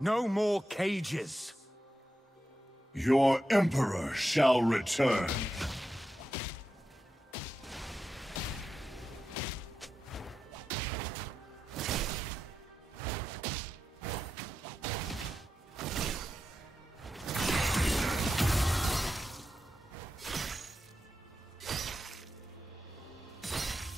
No more cages. Your Emperor shall return.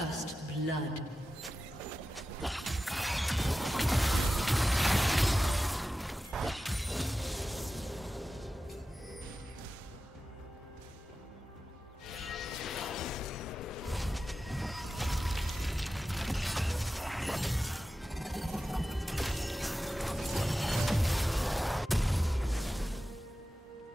First blood.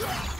Yeah!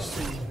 down.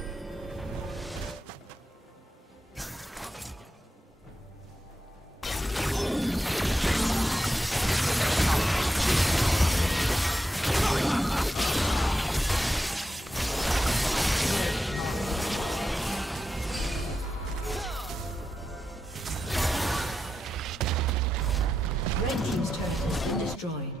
Rampage.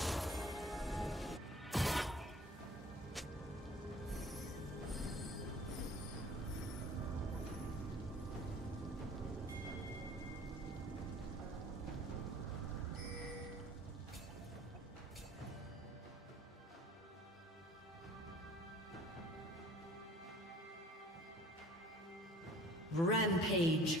Rampage.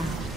down.